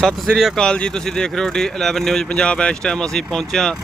ਸਤਿ ਸ੍ਰੀ ਅਕਾਲ ਜੀ, ਤੁਸੀਂ ਦੇਖ ਰਹੇ ਹੋ ਡੀ 11 ਨਿਊਜ਼ ਪੰਜਾਬ। ਇਸ ਟਾਈਮ ਅਸੀਂ ਪਹੁੰਚਿਆ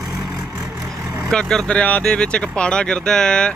ਘੱਗਰ ਦਰਿਆ ਦੇ ਵਿੱਚ, ਇੱਕ ਪਾੜਾ ਗਿਰਦਾ ਹੈ।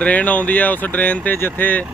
ਡਰੇਨ ਆਉਂਦੀ ਹੈ, ਉਸ ਡਰੇਨ ਤੇ ਜਿੱਥੇ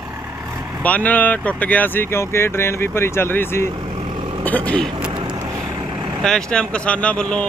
ਬੰਨ ਟੁੱਟ ਗਿਆ ਸੀ, ਕਿਉਂਕਿ ਡਰੇਨ ਵੀ ਭਰੀ ਚੱਲ ਰਹੀ ਸੀ। ਇਸ ਟਾਈਮ ਕਿਸਾਨਾਂ ਵੱਲੋਂ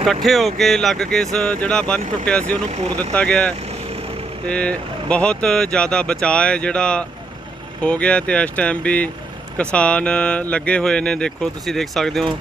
ਇਕੱਠੇ ਹੋ ਕੇ, ਲੱਗ ਕੇ ਇਸ ਜਿਹੜਾ ਬੰਨ ਟੁੱਟਿਆ ਸੀ, ਉਹਨੂੰ ਪੂਰ ਦਿੱਤਾ ਗਿਆ ਹੈ। ਤੇ ਬਹੁਤ ਜ਼ਿਆਦਾ ਬਚਾਅ ਹੈ ਜਿਹੜਾ ਹੋ ਗਿਆ ਤੇ ਇਸ ਟਾਈਮ ਵੀ ਕਿਸਾਨ ਲੱਗੇ ਹੋਏ ਨੇ। ਦੇਖੋ, ਤੁਸੀਂ ਦੇਖ ਸਕਦੇ ਹੋ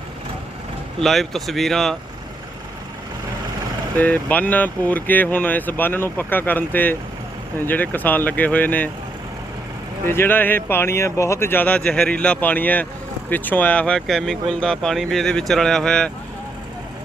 ਲਾਈਵ ਤਸਵੀਰਾਂ। ਤੇ ਬੰਨ ਪੂਰ ਕੇ ਹੁਣ ਇਸ ਬੰਨ ਨੂੰ ਪੱਕਾ ਕਰਨ ਤੇ ਜਿਹੜੇ ਕਿਸਾਨ ਲੱਗੇ ਹੋਏ ਨੇ। ਤੇ ਜਿਹੜਾ ਇਹ ਪਾਣੀ ਹੈ, ਬਹੁਤ ਜ਼ਿਆਦਾ ਜ਼ਹਿਰੀਲਾ ਪਾਣੀ ਹੈ। ਪਿੱਛੋਂ ਆਇਆ ਹੋਇਆ ਕੈਮੀਕਲ ਦਾ ਪਾਣੀ ਵੀ ਇਹਦੇ ਵਿੱਚ ਰਲਿਆ ਹੋਇਆ ਹੈ।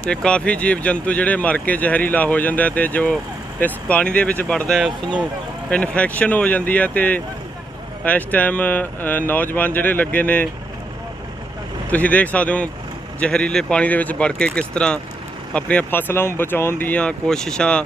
ਤੇ ਕਾਫੀ ਜੀਵ ਜੰਤੂ ਜਿਹੜੇ ਮਰ ਕੇ ਜ਼ਹਿਰੀਲਾ ਹੋ ਜਾਂਦਾ ਹੈ ਤੇ ਜੋ ਇਸ ਪਾਣੀ ਦੇ ਵਿੱਚ ਵੜਦਾ ਹੈ ਉਸ ਨੂੰ ਇਨਫੈਕਸ਼ਨ ਹੋ ਜਾਂਦੀ ਹੈ ਤੇ ਇਸ ਟਾਈਮ ਨੌਜਵਾਨ ਜਿਹੜੇ ਲੱਗੇ ਨੇ ਤੁਸੀਂ ਦੇਖ ਸਕਦੇ ਹੋ ਜ਼ਹਿਰੀਲੇ ਪਾਣੀ ਦੇ ਵਿੱਚ ਵੜ ਕੇ ਕਿਸ ਤਰ੍ਹਾਂ ਆਪਣੀਆਂ ਫਸਲਾਂ ਨੂੰ ਬਚਾਉਣ ਦੀਆਂ ਕੋਸ਼ਿਸ਼ਾਂ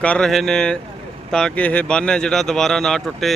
ਕਰ ਰਹੇ ਨੇ ਤਾਂ ਕਿ ਇਹ ਬੰਨ ਹੈ ਜਿਹੜਾ ਦੁਬਾਰਾ ਨਾ ਟੁੱਟੇ।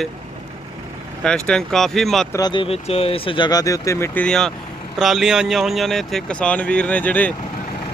ਇਸ ਟਾਈਮ ਕਾਫੀ ਮਾਤਰਾ ਦੇ ਵਿੱਚ ਇਸ ਜਗ੍ਹਾ ਦੇ ਉੱਤੇ ਮਿੱਟੀ ਦੀਆਂ ਟਰਾਲੀਆਂ ਆਈਆਂ ਹੋਈਆਂ ਨੇ। ਇੱਥੇ ਕਿਸਾਨ ਵੀਰ ਨੇ ਜਿਹੜੇ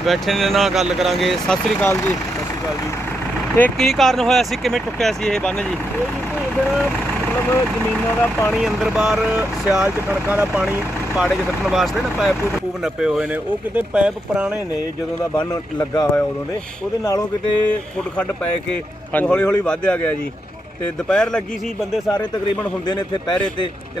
ਬੈਠੇ ਨੇ ਨਾਲ ਗੱਲ ਕਰਾਂਗੇ। ਸਤਿ ਸ੍ਰੀ ਅਕਾਲ ਜੀ। ਸਤਿ ਸ਼੍ਰੀ ਅਕਾਲ ਜੀ। ਇਹ ਕੀ ਕਾਰਨ ਹੋਇਆ ਸੀ? ਕਿਵੇਂ ਟੁੱਟਿਆ ਸੀ ਇਹ ਬੰਨ ਜੀ? ਇਹ ਜੀ ਮਤਲਬ ਜ਼ਮੀਨਾਂ ਦਾ ਪਾਣੀ ਅੰਦਰ ਬਾਹਰ ਸਿਆਲ ਚ ਕਣਕਾਂ ਦਾ ਪਾਣੀ ਪਾੜੇ 'ਚ ਸੱਟਣ ਵਾਸਤੇ ਨਾ ਪਾਈਪ ਪੂਪ ਨੱਪੇ ਹੋਏ ਨੇ। ਉਹ ਕਿਤੇ ਪਾਈਪ ਪੁਰਾਣੇ ਨੇ ਜਦੋਂ ਦਾ ਬੰਨ ਲੱਗਾ ਹੋਇਆ ਉਦੋਂ ਦੇ ਉਹਦੇ ਨਾਲੋਂ ਕਿਤੇ ਫੁੱਟ ਖੱਡ ਪੈ ਕੇ ਹੌਲੀ ਹੌਲੀ ਵਧਿਆ ਗਿਆ ਜੀ। ਤੇ ਦੁਪਹਿਰ ਲੱਗੀ ਸੀ ਬੰਦੇ ਸਾਰੇ ਤਕਰੀਬਨ ਹੁੰਦੇ ਨੇ ਇੱਥੇ ਪਹਿਰੇ ਤੇ ਤੇ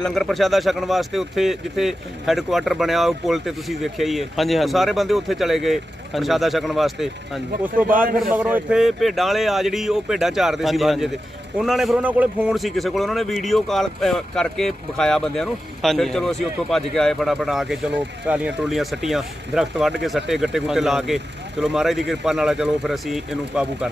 ਲੰਗਰ ਪ੍ਰਸ਼ਾਦਾ ਛਕਣ ਵਾਸਤੇ ਉੱਥੇ ਜਿੱਥੇ ਹੈੱਡਕੁਆਟਰ ਬਣਿਆ ਉਹ ਪੁਲ ਤੇ ਤੁਸੀਂ ਦੇਖਿਆ ਹੀ ਹੈ। ਸਾਰੇ ਬੰਦੇ ਉੱਥੇ ਚਲੇ ਗਏ। ਪ੍ਰਸ਼ਾਦਾ ਛਕਣ ਵਾਸਤੇ। ਹਾਂਜੀ। ਉਸ ਤੋਂ ਬਾਅਦ ਫਿਰ ਮਗਰੋਂ ਇੱਥੇ ਭੇਡਾਂ ਵਾਲੇ ਆ ਜਿਹੜੀ ਉਹ ਭੇਡਾਂ ਚਾਰਦੇ ਸੀ ਬਾਂਝੇ ਤੇ। ਉਹਨਾਂ ਨੇ ਫਿਰ ਉਹਨਾਂ ਕੋਲੇ ਫੋਨ ਸੀ ਕਿਸੇ ਕੋਲ। ਉਹਨਾਂ ਨੇ ਵੀਡੀਓ ਕਾਲ ਕਰਕੇ ਵਿਖਾਇਆ ਬੰਦਿਆਂ ਨੂੰ। ਫਿਰ ਚਲੋ ਅਸੀਂ ਉੱਥੋਂ ਭੱਜ ਕੇ ਆਏ ਫਟਾਫਟ ਆ ਕੇ। ਚਲੋ ਟਰਾਲੀਆਂ ਟੋਲੀਆਂ ਸੱਟੀਆਂ ਦਰਖਤ ਵੱਢ ਕੇ ਸੱਟੇ ਗੱਟੇ ਗੁੱਟੇ ਲਾ ਕੇ। ਚਲੋ ਮਹਾਰਾਜ ਦੀ ਕਿਰਪਾ ਨਾਲ ਚਲੋ ਫਿਰ ਅਸੀਂ ਇਹਨੂੰ ਕਾਬੂ ਕਰ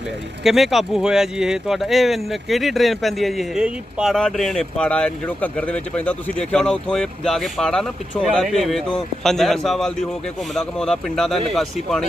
ਲਿਆ ਜੀ। ਕਿਵੇਂ ਕਾਬੂ ਹੋਇਆ ਜੀ ਇਹ ਤੁਹਾਡਾ? ਇਹ ਕਿਹੜੀ ਡਰੇਨ ਪੈਂਦੀ ਹੈ ਜੀ ਇਹ? ਇਹ ਜੀ ਪਾੜਾ ਡਰੇਨ ਹੈ। ਪਾੜਾ ਜਿਹੜਾ ਘੱਗਰ ਦੇ ਵਿੱਚ ਪੈਂਦਾ। ਤੁਸੀਂ ਦੇਖਿਆ ਹੋਣਾ ਉੱਥੋਂ ਇਹ ਜਾ ਕੇ ਪਾੜਾ ਨਾ ਪਿੱਛੋਂ ਆਉਂਦਾ ਭੇਵੇ ਤੋਂ ਸਾਹਿਬ ਵੱਲ ਦੀ ਹੋ ਕੇ ਘੁੰਮਦਾ ਘਮਾਉਂਦਾ ਪਿੰਡਾਂ ਦਾ ਨਿਕਾਸੀ ਪਾਣੀ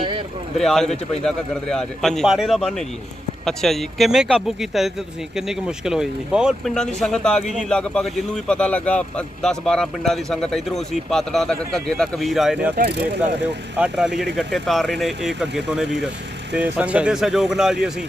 ਦਰਿਆ ਦੇ ਵਿੱਚ ਪੈਂਦਾ ਘੱਗਰ ਦਰਿਆ 'ਚ। ਹਾਂਜੀ। ਇਹ ਪਾੜੇ ਦਾ ਬੰਨ ਹੈ ਜੀ ਇਹ। ਅੱਛਾ ਜੀ ਕਿਵੇਂ ਕਾਬੂ ਕੀਤਾ ਇਹਦੇ ਤੇ ਤੁਸੀਂ? ਕਿੰਨੀ ਕੁ ਮੁਸ਼ਕਲ ਹੋਈ ਜੀ? ਬਹੁਤ ਪਿੰਡਾਂ ਦੀ ਸੰਗਤ ਆ ਗਈ ਜੀ ਲਗਭਗ ਜਿੰਨੂੰ ਵੀ ਪਤਾ ਲੱਗਾ 10 12 ਪਿੰਡਾਂ ਦੀ ਸੰਗਤ ਇਧਰੋਂ ਸੀ ਪਾਤੜਾਂ ਤੱਕ ਘੱਗੇ ਤੱਕ ਵੀਰ ਆਏ ਨੇ ਆਹ ਤੁਸੀਂ ਦੇਖ ਸਕਦੇ ਹੋ। ਆਹ ਟਰਾਲੀ ਜਿਹੜੀ ਗੱਟੇ ਤਾਰ ਰਹੇ ਨੇ ਇਹ ਘੱਗੇ ਤੋਂ ਨੇ ਵੀਰ। ਤੇ ਸੰਗਤ ਦੇ ਸਹਿਯੋਗ ਨਾਲ ਜੀ ਅਸੀਂ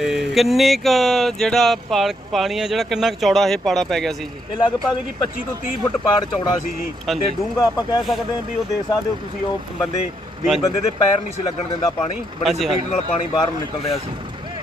ਤੇ ਕਿੰਨੀ ਕੁ ਜਿਹੜਾ ਪਾ- ਪਾਣੀ ਹੈ ਜਿਹੜਾ ਕਿੰਨਾ ਕੁ ਚੌੜਾ ਇਹ ਪਾੜਾ ਪੈ ਗਿਆ ਸੀ ਜੀ ਇਹ ਲਗਭਗ ਜੀ 25 ਤੋਂ 30 ਫੁੱਟ ਪਾੜ ਚੌੜਾ ਸੀ ਜੀ ਹਾਂਜੀ। ਤੇ ਡੂੰਗਾ ਆਪਾਂ ਕਹਿ ਸਕਦੇ ਹਾਂ ਵੀ ਉਹ ਦੇਖ ਸਕਦੇ ਹੋ ਤੁਸੀਂ ਉਹ ਬੰਦੇ ਵੀ ਹਾਂਜੀ। ਬੰਦੇ ਦੇ ਪੈਰ ਨਹੀਂ ਸੀ ਲੱਗਣ ਦਿੰਦਾ ਪਾਣੀ ਬੜੀ ਹਾਂਜੀ, ਸਪੀਡ ਨਾਲ ਪਾਣੀ ਬਾਹਰ ਨੂੰ ਨਿਕਲ ਰਿਹਾ ਸੀ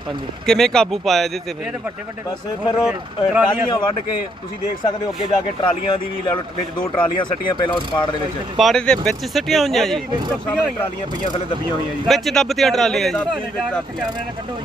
ਹਾਂਜੀ। ਕਿਵੇਂ ਕਾਬੂ ਪਾਇਆ ਇਹਦੇ ਤੇ ਫਿਰ? ਬਸ ਫਿਰ ਉਹ, ਅ, ਟਰਾਲੀਆਂ ਵੱਢ ਕੇ ਤੁਸੀਂ ਦੇਖ ਸਕਦੇ ਹੋ ਅੱਗੇ ਜਾ ਕੇ ਟਰਾਲੀਆਂ ਦੀ ਵੀ ਲੈ ਲਓ ਵਿੱਚ ਦੋ ਟਰਾਲੀਆਂ ਸੱਟੀਆਂ ਪਹਿਲਾਂ ਉਸ ਪਾੜ ਦੇ ਵਿੱਚ। ਪਾੜੇ ਦੇ ਵਿੱਚ ਸਿੱਟੀਆਂ ਹੋਈਆਂ ਜੀ? ਸਾਹਮਣੇ ਟਰਾਲੀਆਂ ਪਈਆਂ ਥੱਲੇ ਦੱਬੀਆਂ ਹੋਈਆਂ ਜੀ। ਵਿੱਚ ਦੱਬਤੀਆਂ ਟਰਾਲੀਆਂ ਜੀ।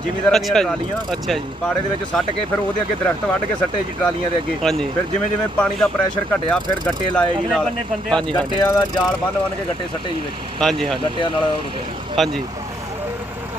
ਜ਼ਿਮੀਦਾਰਾਂ ਦੀਆਂ ਅੱਛਾ ਜੀ ਟਰਾਲੀਆਂ। ਅੱਛਾ ਜੀ। ਪਾੜੇ ਦੇ ਵਿੱਚ ਸੱਟ ਕੇ ਫਿਰ ਉਹਦੇ ਅੱਗੇ ਦਰਖਤ ਵੱਢ ਕੇ ਸੱਟੇ ਜੀ ਟਰਾਲੀਆਂ ਦੇ ਅੱਗੇ। ਹਾਂਜੀ। ਫਿਰ ਜਿਵੇਂ ਜਿਵੇਂ ਪਾਣੀ ਦਾ ਪ੍ਰੈਸ਼ਰ ਘਟਿਆ ਫਿਰ ਗੱਟੇ ਲਾਏ ਜੀ ਨਾਲ। ਹਾਂਜੀ ਹਾਂਜੀ। ਗੱਟਿਆਂ ਦਾ ਜਾਲ ਬੰਨ ਬੰਨ ਕੇ ਗੱਟੇ ਸੱਟੇ ਜੀ ਵਿੱਚ। ਹਾਂਜੀ ਹਾਂਜੀ। ਗੱਟਿਆਂ ਨਾਲ ਉਹ ਰੁਕੇ। ਹਾਂਜੀ।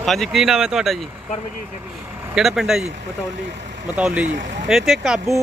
ਹਾਂਜੀ ਕੀ ਨਾਮ ਹੈ ਤੁਹਾਡਾ ਜੀ? ਪਰਮਜੀਤ ਸਿੰਘ ਜੀ। ਕਿਹੜਾ ਪਿੰਡ ਹੈ ਜੀ? ਬਤੌਲੀ। ਮਤੌਲੀ ਜੀ। ਤੇ ਕਾਬੂ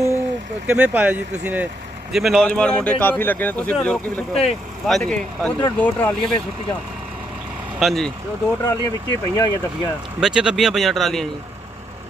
ਕਿਵੇਂ ਪਾਇਆ ਜੀ ਤੁਸੀਂ ਨੇ? ਜਿਵੇਂ ਨੌਜਵਾਨ ਮੁੰਡੇ ਕਾਫੀ ਲੱਗੇ ਨੇ ਤੁਸੀਂ ਬਜ਼ੁਰਗ ਵੀ ਲੱਗੇ ਹੋ। ਹਾਂਜੀ ਉਧਰ ਦੋ ਟਰਾਲੀਆਂ ਵਿੱਚ ਸੁੱਟੀਆਂ। ਹਾਂਜੀ। ਦੋ ਟਰਾਲੀਆਂ ਵਿੱਚੇ ਪਈਆਂ ਹੋਈਆਂ ਦੱਬੀਆਂ। ਵਿੱਚ ਦੱਬੀਆਂ ਪਈਆਂ ਟਰਾਲੀਆਂ ਜੀ।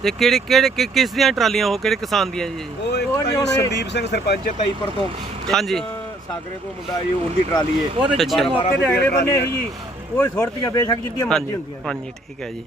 ਤੇ ਕਿਹੜੇ ਕਿਹੜੇ ਕਿਸ ਦੀਆਂ ਟਰਾਲੀਆਂ ਉਹ ਕਿਹੜੇ ਕਿਸਾਨ ਦੀਆਂ ਜੀ? ਉਹ ਸੰਦੀਪ ਸਿੰਘ ਸਰਪੰਚ ਹੈ ਤਾਈਪੁਰ ਤੋਂ। ਹਾਂਜੀ। ਸਾਗਰੇ ਤੋਂ ਮੁੰਡਾ ਜੀ ਉਹਦੀ ਟਰਾਲੀ ਹੈ। ਅੱਛਾ। ਮੌਕੇ ਤੇ ਅਗਲੇ ਬੰਨੇ ਸੀ ਜੀ। ਉਹ ਸੁੱਟਦੀਆਂ ਬੇਸ਼ੱਕ ਜਿੱਦੀਆਂ ਮਰਜ਼ੀ ਹੁੰਦੀਆਂ ਹਾਂਜੀ ਠੀਕ ਹੈ ਜੀ।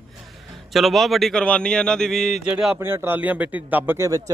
ਚਲੋ ਬਹੁਤ ਵੱਡੀ ਕੁਰਬਾਨੀ ਹੈ ਇਹਨਾਂ ਦੀ ਵੀ ਜਿਹੜੇ ਆਪਣੀਆਂ ਟਰਾਲੀਆਂ ਬੇਟੀ ਦੱਬ ਕੇ ਵਿੱਚ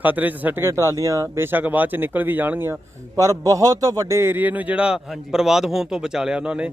ਖਤਰੇ 'ਚ ਸਿੱਟ ਕੇ ਟਰਾਲੀਆਂ ਬੇਸ਼ੱਕ ਬਾਅਦ 'ਚ ਨਿਕਲ ਵੀ ਜਾਣਗੀਆਂ। ਪਰ ਬਹੁਤ ਵੱਡੇ ਏਰੀਏ ਨੂੰ ਜਿਹੜਾ। ਬਰਬਾਦ ਹੋਣ ਤੋਂ ਬਚਾ ਲਿਆ ਉਹਨਾਂ ਨੇ।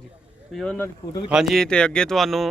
ਹਾਂਜੀ। ਤੇ ਅੱਗੇ ਤੁਹਾਨੂੰ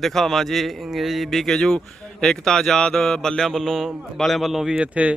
ਦਿਖਾਵਾਂ ਜੀ ਬੀਕੇਜੂ ਏਕਤਾ ਆਜ਼ਾਦ ਬੱਲਿਆਂ ਵੱਲੋਂ ਵਾਲਿਆਂ ਵੱਲੋਂ ਵੀ ਇੱਥੇ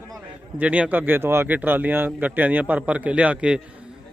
ਜਿਹੜੀਆਂ ਘੱਗੇ ਤੋਂ ਆ ਕੇ ਟਰਾਲੀਆਂ ਗੱਟਿਆਂ ਦੀਆਂ ਭਰ ਭਰ ਕੇ ਲਿਆ ਕੇ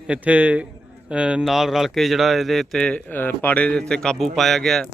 ਇੱਥੇ ਨਾਲ ਰਲ ਕੇ ਜਿਹੜਾ ਇਹਦੇ ਉੱਤੇ ਪਾੜੇ ਦੇ ਉੱਤੇ ਕਾਬੂ ਪਾਇਆ ਗਿਆ ਹੈ।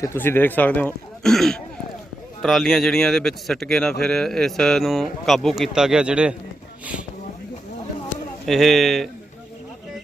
ਤੇ ਤੁਸੀਂ ਦੇਖ ਸਕਦੇ ਹੋ, ਟਰਾਲੀਆਂ ਜਿਹੜੀਆਂ ਇਹਦੇ ਵਿੱਚ ਸਿੱਟ ਕੇ ਨਾ ਫਿਰ ਇਸ ਨੂੰ ਕਾਬੂ ਕੀਤਾ ਗਿਆ, ਜਿਹੜੇ ਇਹ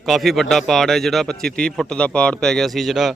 ਕਾਫੀ ਵੱਡਾ ਪਾੜ ਹੈ, ਜਿਹੜਾ 25 30 ਫੁੱਟ ਦਾ ਪਾੜ ਪੈ ਗਿਆ ਸੀ, ਜਿਹੜਾ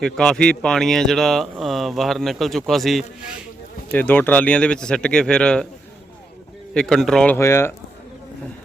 ਕਿ ਕਾਫੀ ਪਾਣੀ ਹੈ ਜਿਹੜਾ ਬਾਹਰ ਨਿਕਲ ਚੁੱਕਾ ਸੀ ਤੇ ਦੋ ਟਰਾਲੀਆਂ ਦੇ ਵਿੱਚ ਸਿੱਟ ਕੇ ਫਿਰ ਇਹ ਕੰਟਰੋਲ ਹੋਇਆ।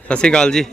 ਸਤਿ ਸ਼੍ਰੀ ਅਕਾਲ ਜੀ।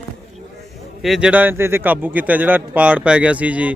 ਇਹ ਜਿਹੜਾ ਇਹਦੇ ਤੇ ਕਾਬੂ ਕੀਤਾ ਜਿਹੜਾ ਪਾੜ ਪੈ ਗਿਆ ਸੀ ਜੀ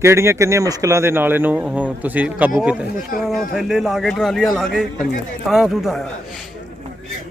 ਕਿਹੜੀਆਂ ਕਿੰਨੀਆਂ ਮੁਸ਼ਕਲਾਂ ਦੇ ਨਾਲ ਇਹਨੂੰ ਤੁਸੀਂ ਕਾਬੂ ਕੀਤਾ? ਮੁਸ਼ਕਲਾਂ ਨਾਲ ਥੈਲੇ ਲਾ ਕੇ ਟਰਾਲੀਆਂ ਲਾ ਕੇ ਤਾਂ ਸੁਤ ਆਇਆ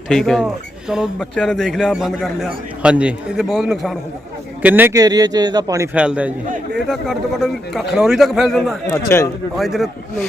ਠੀਕ ਹੈ ਜੀ। ਚਲੋ ਬੱਚਿਆਂ ਨੇ ਦੇਖ ਲਿਆ ਬੰਦ ਕਰ ਲਿਆ। ਹਾਂਜੀ। ਇਹਦੇ ਬਹੁਤ ਨੁਕਸਾਨ ਹੁੰਦਾ ਕਿੰਨੇ ਕੁ ਏਰੀਏ 'ਚ ਇਹਦਾ ਪਾਣੀ ਫੈਲਦਾ ਹੈ ਜੀ? ਇਹ ਤਾਂ ਘੱਟ ਤੋਂ ਘੱਟ ਵੀ ਕ- ਖਨੌਰੀ ਤੱਕ ਫੈਲ ਜਾਂਦਾ। ਅੱਛਾ ਜੀ। ਆ ਇਧਰ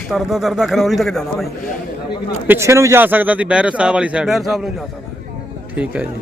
ਤਰਦਾ ਤਰਦਾ ਖਨੌਰੀ ਤੱਕ ਜਾਂਦਾ ਭਾਈ। ਪਿੱਛੇ ਨੂੰ ਵੀ ਜਾ ਸਕਦਾ ਸੀ ਬਹਿਰ ਸਾਹਿਬ ਵਾਲੀ ਸਾਈਡ ਬੈਰ ਸਾਹਿਬ ਨੂੰ ਜਾ ਸਕਦਾ। ਠੀਕ ਹੈ ਜੀ।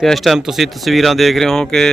ਤੇ ਇਸ ਟਾਈਮ ਤੁਸੀਂ ਤਸਵੀਰਾਂ ਦੇਖ ਰਹੇ ਹੋ ਕਿ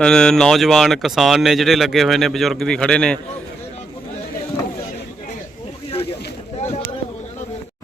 ਅ, ਨੌਜਵਾਨ ਕਿਸਾਨ ਨੇ ਜਿਹੜੇ ਲੱਗੇ ਹੋਏ ਨੇ ਬਜ਼ੁਰਗ ਵੀ ਖੜੇ ਨੇ।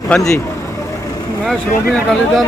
ਹਾਂਜੀ। ਮੈਂ ਸ਼੍ਰੋਮਣੀ ਅਕਾਲੀ ਦਲ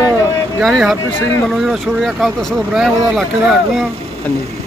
ਯਾਨੀ ਹਰਪ੍ਰੀਤ ਸਿੰਘ ਵੱਲੋਂ ਜਿਹੜਾ ਸ਼੍ਰੋਮਣੀ ਅਕਾਲੀ ਸਦਨ ਬਣਾਇਆ ਉਹਦਾ ਇਲਾਕੇ ਦਾ ਆਗੂ ਹਾਂ।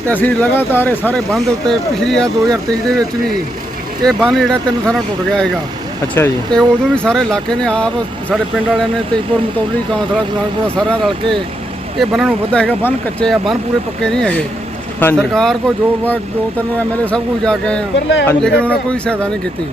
ਤੇ ਅਸੀਂ ਲਗਾਤਾਰ ਇਹ ਸਾਰੇ ਬੰਦ ਉੱਤੇ ਪਿਛਲੀ ਆ 2023 ਦੇ ਵਿੱਚ ਵੀ ਇਹ ਬੰਨ ਜਿਹੜਾ ਤਿੰਨ ਥਾਂ ਟੁੱਟ ਗਿਆ ਹੈਗਾ। ਅੱਛਾ ਜੀ। ਤੇ ਉਦੋਂ ਵੀ ਸਾਰੇ ਇਲਾਕੇ ਨੇ ਆਪ ਸਾਡੇ ਪਿੰਡ ਵਾਲਿਆਂ ਨੇ ਤੇਜਪੁਰ ਮਤੌਲੀ ਕਾਂਸਲਾ ਗੁਨਾਗਪੁਰਾ ਸਾਰਿਆਂ ਰਲ ਕੇ ਇਹ ਬੰਨ੍ਹ ਨੂੰ ਵਧਾ ਹੈਗਾ। ਬੰਨ ਕੱਚੇ ਆ ਬੰਨ ਪੂਰੇ ਪੱਕੇ ਨਹੀਂ ਹੈਗੇ। ਹਾਂਜੀ। ਸਰਕਾਰ ਕੋ ਜੋ ਵਾਰ ਦੋ ਤਿੰਨ ਐਮਐਲਏ ਸਭ ਕੁਝ ਜਾ ਕੇ ਆਏ ਆ। ਲੇਕਿਨ ਉਹਨਾਂ ਕੋਈ ਸਹਾਇਤਾ ਨਹੀਂ ਕੀਤੀ।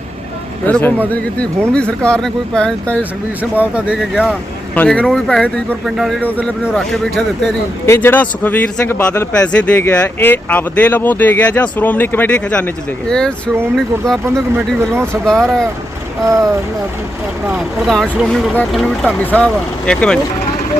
ਬਿਲਕੁਲ ਮਦਦ ਨਹੀਂ ਕੀਤੀ। ਹੁਣ ਵੀ ਸਰਕਾਰ ਨੇ ਕੋਈ ਪੈਸੇ ਦਿੱਤਾ ਇਹ ਸੁਖਬੀਰ ਸਿੰਘ ਬਾਦਲ ਤਾਂ ਦੇ ਕੇ ਗਿਆ। ਲੇਕਿਨ ਉਹ ਵੀ ਪੈਸੇ ਤੀਪੁਰ ਪਿੰਡਾਂ ਵਾਲੇ ਜਿਹੜੇ ਉਹਦੇ ਲਈ ਆਪਣੇ ਰੱਖ ਕੇ ਬੈਠੇ ਦਿੱਤੇ ਨਹੀਂ ਇਹ ਜਿਹੜਾ ਸੁਖਵੀਰ ਸਿੰਘ ਬਾਦਲ ਪੈਸੇ ਦੇ ਗਿਆ ਇਹ ਆਪਦੇ ਲਵੋਂ ਦੇ ਗਿਆ ਜਾਂ ਸ਼੍ਰੋਮਣੀ ਕਮੇਟੀ ਦੇ ਖਜ਼ਾਨੇ 'ਚ ਦੇ ਗਿਆ? ਇਹ ਸ਼੍ਰੋਮਣੀ ਗੁਰਦੁਆਰਾ ਪ੍ਰਬੰਧਕ ਕਮੇਟੀ ਵੱਲੋਂ ਸਰਦਾਰ ਆਪਣਾ ਪ੍ਰਧਾਨ ਸ਼੍ਰੋਮਣੀ ਗੁਰਦੁਆਰਾ ਪ੍ਰਬੰਧਕ ਧਾਮੀ ਸਾਹਿਬ। ਆ ਇੱਕ ਮਿੰਟ।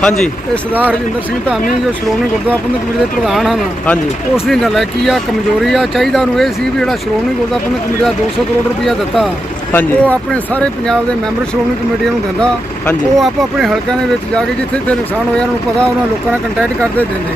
ਹਾਂਜੀ। ਇਹ ਸਰਦਾਰ ਹਰਜਿੰਦਰ ਸਿੰਘ ਧਾਮੀ ਜੋ ਸ਼੍ਰੋਮਣੀ ਗੁਰਦੁਆਰਾ ਪ੍ਰਬੰਧਕ ਕਮੇਟੀ ਦੇ ਪ੍ਰਧਾਨ ਹਨ। ਹਾਂਜੀ। ਉਸ ਦੀ ਨਲਾਇਕੀ ਆ ਕਮਜ਼ੋਰੀ ਆ ਚਾਹੀਦਾ ਉਹਨੂੰ ਇਹ ਸੀ ਵੀ ਜਿਹੜਾ ਸ਼੍ਰੋਮਣੀ ਗੁਰਦੁਆਰਾ ਪ੍ਰਬੰਧਕ ਕਮੇਟੀ ਦਾ 200 ਕਰੋੜ ਰੁਪਇਆ ਦਿੱਤਾ। ਹਾਂਜੀ। ਉਹ ਆਪਣੇ ਸਾਰੇ ਪੰਜਾਬ ਦੇ ਮੈਂਬਰ ਸ਼੍ਰੋਮਣੀ ਕਮੇਟੀ ਨੂੰ ਦਿੰਦਾ। ਹਾਂਜੀ। ਉਹ ਆਪੋ ਆਪਣੇ ਹਲਕਿਆਂ ਦੇ ਵਿੱਚ ਜਾ ਕੇ ਜਿੱਥੇ ਜਿੱਥੇ ਨੁਕਸਾਨ ਹੋਇਆ ਉਹਨਾਂ ਨੂੰ ਪਤਾ ਉਹਨਾਂ ਲੋਕਾਂ ਨਾਲ ਕੰਟੈਕਟ ਕਰਦੇ ਦਿੰਦੇ।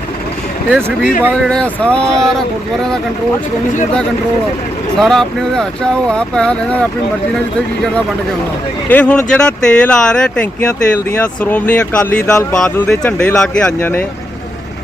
ਇਹ ਸੁਖਬੀਰ ਬਾਦਲ ਜਿਹੜਾ ਆ ਸਾਰਾ ਗੁਰਦੁਆਰਿਆਂ ਦਾ ਕੰਟਰੋਲ ਸ਼੍ਰੋਮਣੀ ਗੁਰਦੁਆਰਾ ਦਾ ਕੰਟਰੋਲ ਸਾਰਾ ਆਪਣੇ ਉਹਦੇ ਹੱਥ ਆ ਉਹ ਆਪ ਪੈਸਾ ਲੈਂਦਾ ਆਪਣੀ ਮਰਜ਼ੀ ਨਾਲ ਜਿੱਥੇ ਕੀ ਕਰਦਾ ਵੰਡ ਕੇ ਆਉਂਦਾ। ਇਹ ਹੁਣ ਜਿਹੜਾ ਤੇਲ ਆ ਰਿਹਾ ਟੈਂਕੀਆਂ ਤੇਲ ਦੀਆਂ ਸ਼੍ਰੋਮਣੀ ਅਕਾਲੀ ਦਲ ਬਾਦਲ ਦੇ ਝੰਡੇ ਲਾ ਕੇ ਆਈਆਂ ਨੇ।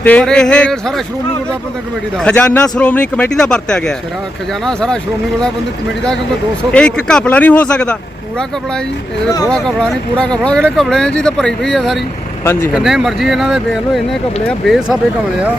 ਤੇ ਇਹ ਇਹ ਸਾਰਾ ਸ਼੍ਰੋਮਣੀ ਗੁਰਦੁਆਰਾ ਪ੍ਰਬੰਧਕ ਕਮੇਟੀ ਦਾ। ਖਜ਼ਾਨਾ ਸ਼੍ਰੋਮਣੀ ਕਮੇਟੀ ਦਾ ਵਰਤਿਆ ਗਿਆ ਹੈ। ਖਜ਼ਾਨਾ ਸਾਰਾ ਸ਼੍ਰੋਮਣੀ ਗੁਰਦੁਆਰਾ ਪ੍ਰਬੰਧਕ ਕਮੇਟੀ ਦਾ ਕਿਉਂਕਿ 200 ਇਹ ਇੱਕ ਘਪਲਾ ਨਹੀਂ ਹੋ ਸਕਦਾ। ਪੂਰਾ ਕਪੜਾ ਜੀ ਇਹਦੇ ਥੋੜਾ ਕਪੜਾ ਨਹੀਂ ਪੂਰਾ ਕਪੜਾ ਜਿਹੜੇ ਆ ਜੀ ਤਾਂ ਭਰੀ ਪਈ ਆ ਸਾਰੀ। ਹਾਂਜੀ ਹਾਂਜੀ। ਕਿੰਨੇ ਮਰਜ਼ੀ ਇਹਨਾਂ ਦੇ ਵੇਖ ਲਓ, ਇੰਨੇ ਕਪੜੇ ਆ, ਬੇਸਾਬੇ ਕਮਲੇ ਆ।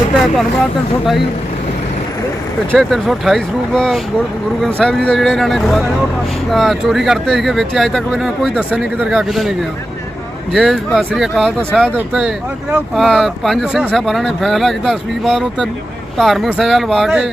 ਉੱਤੇ ਤੁਹਾਨੂੰ ਪਤਾ 328 ਪਿੱਛੇ 328 ਸਰੂਪ ਗੁਰ- ਗੁਰੂ ਗ੍ਰੰਥ ਸਾਹਿਬ ਜੀ ਦੇ ਜਿਹੜੇ ਇਹਨਾਂ ਨੇ ਚੋਰੀ ਕਰਤੇ ਸੀਗੇ, ਵਿੱਚ ਅਜੇ ਤੱਕ ਇਹਨਾਂ ਨੇ ਕੋਈ ਦੱਸਿਆ ਨਹੀਂ, ਕਿੱਧਰ ਗਿਆ ਕਿਤੇ ਨਹੀਂ ਗਿਆ। ਜੇ ਸ੍ਰੀ ਅਕਾਲ ਤਖਤ ਸਾਹਿਬ ਦੇ ਉੱਤੇ ਪੰਜ ਸਿੰਘ ਸਾਹਿਬਾਨਾਂ ਨੇ ਫੈਸਲਾ ਕੀਤਾ ਸਪੀਕ ਬਾਰ ਉੱਤੇ ਧਾਰਮਿਕ ਸਜ਼ਾ ਲਵਾ ਕੇ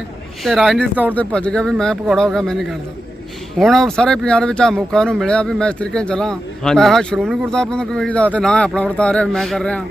ਤੇ ਰਾਜਨੀਤਿਕ ਤੌਰ ਤੇ ਭੱਜ ਗਿਆ ਵੀ ਮੈਂ ਪਕੌੜਾ ਹੋ ਗਿਆ, ਮੈਂ ਨਹੀਂ ਕਰਦਾ ਹੁਣ ਸਾਰੇ ਪੰਜਾਬ ਦੇ ਵਿੱਚ ਆ ਮੌਕਾ ਨੂੰ ਮਿਲਿਆ ਵੀ ਮੈਂ ਇਸ ਤਰੀਕੇ ਨਾਲ ਚੱਲਾਂ। ਹਾਂਜੀ। ਪੈਸਾ ਸ਼੍ਰੋਮਣੀ ਗੁਰਦੁਆਰਾ ਪ੍ਰਬੰਧਕ ਕਮੇਟੀ ਦਾ ਤੇ ਨਾ ਆਪਣਾ ਵਰਤਾ ਰਿਹਾ ਵੀ ਮੈਂ ਕਰ ਰਿਹਾ।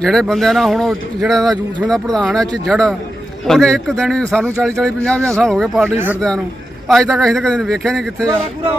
ਜਿਹੜੇ ਬੰਦੇ ਨਾ ਹੁਣ ਉਹ ਜਿਹੜਾ ਇਹਦਾ ਯੂਥ ਦਾ ਪ੍ਰਧਾਨ ਹੈ ਝਿੱਜੜ ਉਹਨੇ ਇੱਕ ਦਿਨ ਹੀ ਸਾਨੂੰ 40 40 50 50 ਸਾਲ ਹੋ ਗਏ ਪਾਰਟੀ ਫਿਰਦਿਆਂ ਨੂੰ। ਅੱਜ ਤੱਕ ਅਸੀਂ ਤਾਂ ਕਦੇ ਵੇਖਿਆ ਨਹੀਂ ਕਿੱਥੇ ਆ।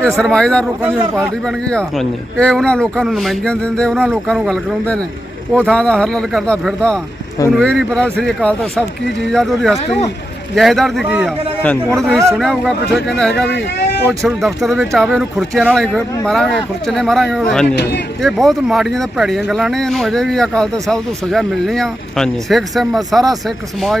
ਇਹ ਸਰਮਾਏਦਾਰ ਲੋਕਾਂ ਦੀ ਹੁਣ ਪਾਰਟੀ ਬਣ ਗਈ ਆ। ਹਾਂਜੀ। ਇਹ ਉਹਨਾਂ ਲੋਕਾਂ ਨੂੰ ਨੁਮਾਇੰਦਗੀਆਂ ਦਿੰਦੇ ਉਹਨਾਂ ਲੋਕਾਂ ਨੂੰ ਗੱਲ ਕਰਾਉਂਦੇ ਨੇ। ਉਹ ਥਾਂ ਦਾ ਹਰਲਲ ਕਰਦਾ ਫਿਰਦਾ। ਉਹਨੂੰ ਇਹ ਨਹੀਂ ਪਤਾ ਸ੍ਰੀ ਅਕਾਲ ਤਖਤ ਸਭ ਕੀ ਚੀਜ਼ ਆ ਤੇ ਉਹਦੀ ਹਸਤੀ ਜਹੇਦਾਰ ਦੀ ਕੀ ਆ। ਹਾਂਜੀ। ਹੁਣ ਤੁਸੀਂ ਸੁਣਿਆ ਹੋਊਗਾ ਪਿੱਛੇ ਕਹਿੰਦਾ ਹੈਗਾ ਵੀ ਉਹ ਦਫ਼ਤਰ ਵਿੱਚ ਆਵੇ ਉਹਨੂੰ ਖੁਰਚੀਆਂ ਨਾਲ ਹੀ ਮਾਰਾਂਗੇ ਖੁਰਚੇ ਨੇ ਮਾਰਾਂਗੇ ਉਹਦੇ। ਹਾਂਜੀ ਹਾਂਜੀ। ਇਹ ਬਹੁਤ ਮਾੜੀਆਂ ਤੇ ਭੈੜੀਆਂ ਗੱਲਾਂ ਨੇ ਇਹਨੂੰ ਅਜੇ ਵੀ ਅਕਾਲ ਤਖਤ ਸਾਹਿਬ ਤੋਂ ਸਜ਼ਾ ਮਿਲਣੀ ਆ ਹਾਂਜੀ। ਸਿੱਖ ਸਮ ਸਾਰਾ ਸਿੱਖ ਸਮਾਜ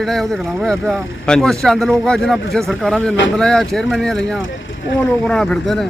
ਜਿਹੜਾ ਹੈ ਉਹਦੇ ਖਿਲਾਫ ਹੋਇਆ ਪਿਆ। ਹਾਂਜੀ। ਕੁਝ ਚੰਦ ਲੋਕ ਆ ਜਿਨ੍ਹਾਂ ਪਿੱਛੇ ਸਰਕਾਰਾਂ ਦੇ ਆਨੰਦ ਲਿਆ ਚੇਅਰਮੈਨੀਆਂ ਲਈਆਂ ਉਹ ਲੋਕ ਉਹਨਾਂ ਨਾਲ ਫਿਰਦੇ ਨੇ।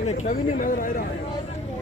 ਵੇਖਿਆ ਵੀ ਨਹੀਂ ਮੈਂ ਰਾਇ ਰਹਾ ਉਧਰ ਕੋਤੇ ਕੀ ਕਰਦਾ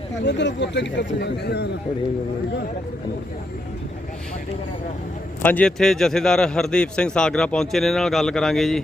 ਹਾਂਜੀ, ਇੱਥੇ ਜਥੇਦਾਰ ਹਰਦੀਪ ਸਿੰਘ ਸਾਗਰਾ ਪਹੁੰਚੇ ਨੇ, ਇਹਨਾਂ ਨਾਲ ਗੱਲ ਕਰਾਂਗੇ ਜੀ।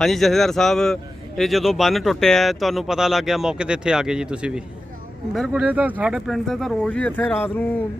ਹਾਂਜੀ, ਜਥੇਦਾਰ ਸਾਹਿਬ, ਇਹ ਜਦੋਂ ਬੰਨ ਟੁੱਟਿਆ ਤੁਹਾਨੂੰ ਪਤਾ ਲੱਗ ਗਿਆ ਮੌਕੇ ਤੇ ਇੱਥੇ ਆ ਗਏ ਜੀ ਤੁਸੀਂ ਵੀ। ਬਿਲਕੁਲ, ਇਹ ਤਾਂ ਸਾਡੇ ਪਿੰਡ ਦੇ ਤਾਂ ਰੋਜ਼ ਹੀ ਇੱਥੇ ਰਾਤ ਨੂੰ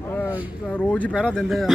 ਰੋਜ਼ ਹੀ ਪਹਿਰਾ ਦਿੰਦੇ ਆ।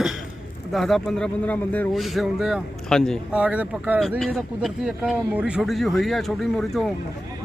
10 10 15 15 ਬੰਦੇ ਰੋਜ਼ ਇੱਥੇ ਆਉਂਦੇ ਆ। ਹਾਂਜੀ। ਆ ਕੇ ਤੇ ਪੱਕਾ ਰਹਦੇ ਇਹ ਤਾਂ ਕੁਦਰਤੀ ਇੱਕ ਮੋਰੀ ਛੋਟੀ ਜੀ ਹੋਈ ਆ ਛੋਟੀ ਮੋਰੀ ਤੋਂ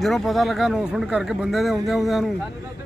ਜਦੋਂ ਪਤਾ ਲੱਗਾ ਅਨਾਉਂਸਮੈਂਟ ਕਰਕੇ ਬੰਦੇ ਦੇ ਆਉਂਦਿਆਂ ਆਉਂਦਿਆਂ ਨੂੰ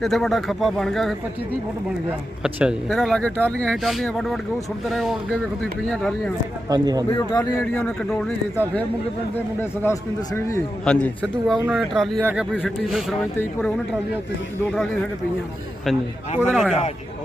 ਇੱਥੇ ਵੱਡਾ ਖੱਪਾ ਬਣ ਗਿਆ ਫਿਰ 25 30 ਫੁੱਟ ਬਣ ਗਿਆ। ਅੱਛਾ ਜੀ। ਤੇਰਾ ਲਾਗੇ ਟਾਲੀਆਂ ਸੀ ਟਾਲੀਆਂ ਵੱਡ ਵੱਡ ਉਹ ਸੁੱਟਦੇ ਰਹੇ ਉਹ ਅੱਗੇ ਵੇਖੋ ਤੁਸੀਂ ਪਈਆਂ ਟਾਲੀਆਂ ਹਾਂਜੀ ਹਾਂਜੀ। ਉਹ ਟਰਾਲੀਆਂ ਜਿਹੜੀਆਂ ਉਹਨੇ ਕੰਟਰੋਲ ਨਹੀਂ ਕੀਤਾ ਫਿਰ ਮੁੰਡੇ ਪਿੰਡ ਦੇ ਮੁੰਡੇ ਸਰਦਾਰ ਸੁਖਿੰਦਰ ਸਿੰਘ ਜੀ ਹਾਂਜੀ। ਸਿੱਧੂ ਆ ਉਹਨਾਂ ਨੇ ਟਰਾਲੀ ਆ ਕੇ ਆਪਣੀ ਸਿੱਟੀ ਫਿਰ ਸਰਵੰਤ ਤੇਈਪੁਰ ਉਹਨੇ ਟਰਾਲੀ ਉੱਤੇ ਦੋ ਟਰਾਲੀਆਂ ਸਾਡੇ ਪਈਆਂ। ਹਾਂਜੀ। ਉਹਦੇ ਨਾਲ ਹੋਇਆ।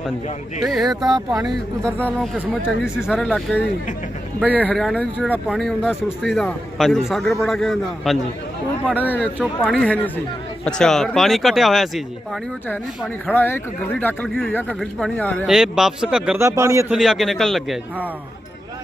ਹਾਂਜੀ। ਤੇ ਇਹ ਤਾਂ ਪਾਣੀ ਕੁਦਰਤ ਵੱਲੋਂ ਕਿਸਮਤ ਚੰਗੀ ਸੀ ਸਾਰੇ ਇਲਾਕੇ ਦੀ ਬਈ ਇਹ ਹਰਿਆਣਾ ਵਿੱਚ ਜਿਹੜਾ ਪਾਣੀ ਆਉਂਦਾ ਸੁਰਸਤੀ ਦਾ ਹਾਂਜੀ। ਜਿਹਨੂੰ ਸਾਗਰ ਪੜਾ ਕੇ ਹਾਂਜੀ। ਉਹ ਪਾੜੇ ਦੇ ਵਿੱਚ ਪਾਣੀ ਹੈ ਨਹੀਂ ਸੀ। ਅੱਛਾ ਪਾਣੀ ਘਟਿਆ ਹੋਇਆ ਸੀ ਜੀ। ਪਾਣੀ ਉਹ ਚ ਹੈ ਨਹੀਂ ਪਾਣੀ ਖੜਾ ਹੈ ਇੱਕ ਘੱਗਰ ਦੀ ਡੱਕ ਲੱਗੀ ਹੋਈ ਆ ਘੱਗਰ 'ਚ ਪਾਣੀ ਆ ਰਿਹਾ। ਇਹ ਵਾਪਸ ਘੱਗਰ ਦਾ ਪਾਣੀ ਇੱਥੋਂ ਲਿਆ ਕੇ ਨਿਕਲਣ ਲੱਗਿਆ ਜੀ। ਹਾਂ।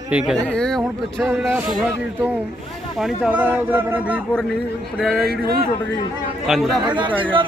ਠੀਕ ਹੈ ਜੀ। ਇਹ ਹੁਣ ਪਿੱਛੇ ਜਿਹੜਾ ਸੁਖਨਾ ਝੀਲ ਤੋਂ ਪਾਣੀ ਚੱਲਦਾ ਹੈ ਉਹਦੇ ਬੰਨੇ ਵੀਰਪੁਰ ਨਹੀਂ ਪੜਿਆਇਆ ਜਿਹੜੀ ਉਹ ਵੀ ਟੁੱਟ ਗਈ। ਹਾਂਜੀ। ਉਹਦਾ ਫ਼ਰਕ ਪੈ ਗਿਆ।